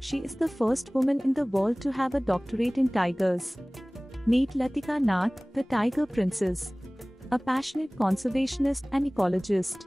She is the first woman in the world to have a doctorate in tigers. Meet Latika Nath, the tiger princess. A passionate conservationist and ecologist.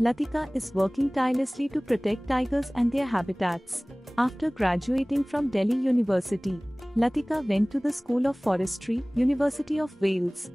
Latika is working tirelessly to protect tigers and their habitats. After graduating from Delhi University, Latika went to the School of Forestry, University of Wales.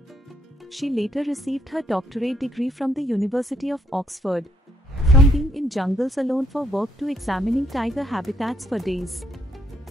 She later received her doctorate degree from the University of Oxford. In jungles alone for work to examining tiger habitats for days.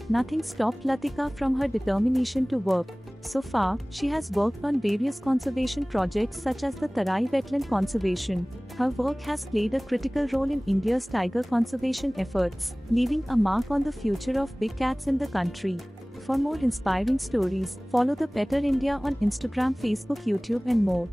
Nothing stopped Latika from her determination to work. So far, she has worked on various conservation projects such as the Tarai Wetland Conservation. Her work has played a critical role in India's tiger conservation efforts, leaving a mark on the future of big cats in the country. For more inspiring stories, follow the Better India on Instagram, Facebook, YouTube, and more.